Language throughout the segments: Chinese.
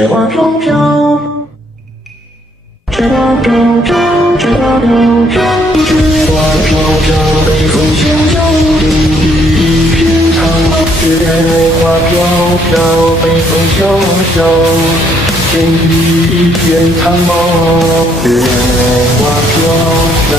雪花飘飘，雪花飘飘，雪花飘飘，雪花飘飘，北风萧萧，天地一片苍茫。雪花飘飘，北风萧萧，天地一片苍茫。雪花飘飘，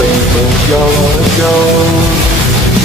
北风萧萧。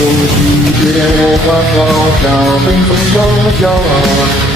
天地雪花飘飘，北风萧萧，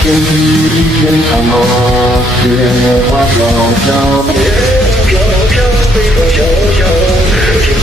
天地一片苍茫。雪花飘飘，雪花飘飘，北风萧萧，天地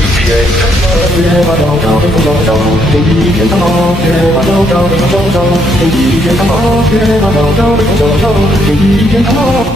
一片苍茫。雪花飘飘，北风萧萧，天地一片苍茫。雪花飘飘，北风萧萧，天地一片苍茫。雪花飘飘，北风萧萧，天地一片苍茫。